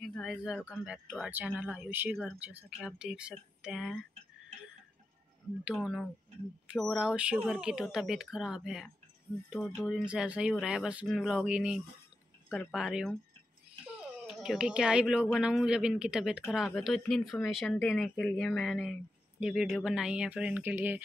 Guys welcome back to our channel Ayushi Garg जैसा कि आप देख सकते हैं, दोनों फ्लोरा और शुगर की तो तबीयत ख़राब है। तो दो दिन से ऐसा ही हो रहा है, बस व्लॉग ही नहीं कर पा रही हूँ। क्योंकि क्या ही ब्लॉग बनाऊँ, जब इनकी तबीयत ख़राब है तो इतनी इन्फॉर्मेशन देने के लिए मैंने ये वीडियो बनाई है। फिर इनके लिए,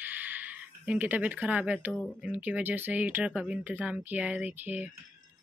इनकी तबीयत ख़राब है तो इनकी वजह से हीटर का भी इंतज़ाम किया है, देखिए।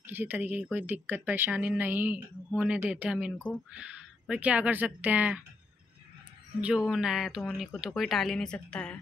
किसी तरीके की कोई दिक्कत, परेशानी नहीं होने देते हम इनको। पर क्या कर सकते हैं? जो होना है तो होने को तो कोई टाल ही नहीं सकता है।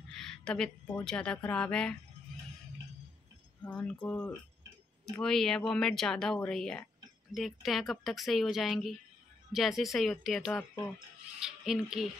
तबीयत बहुत ज़्यादा ख़राब है। उनको वही है, वॉमिट ज़्यादा हो रही है। देखते हैं कब तक सही हो जाएँगी। जैसे सही होती है तो आपको इनकी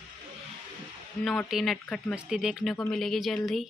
नोटी नटखट मस्ती देखने को मिलेगी जल्द ही।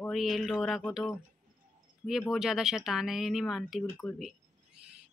और ये लोरा को तो ये बहुत ज़्यादा शैतान है, ये नहीं मानती बिल्कुल भी,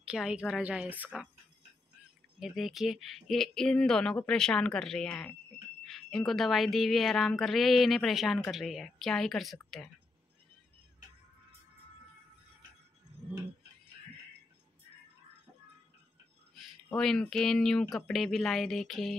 क्या ही करा जाए इसका। ये देखिए, ये इन दोनों को परेशान कर रहे हैं, इनको दवाई दी हुई है, आराम कर रही है, ये इन्हें परेशान कर रही है, क्या ही कर सकते हैं। और इनके न्यू कपड़े भी लाए, देखे,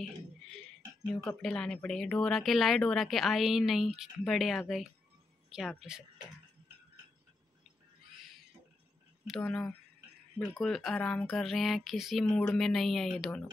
न्यू कपड़े लाने पड़े डोरा के लाए, डोरा के आए ही नहीं, बड़े आ गए, क्या कर सकते हैं। दोनों बिल्कुल आराम कर रहे हैं किसी मूड में नहीं है ये दोनों।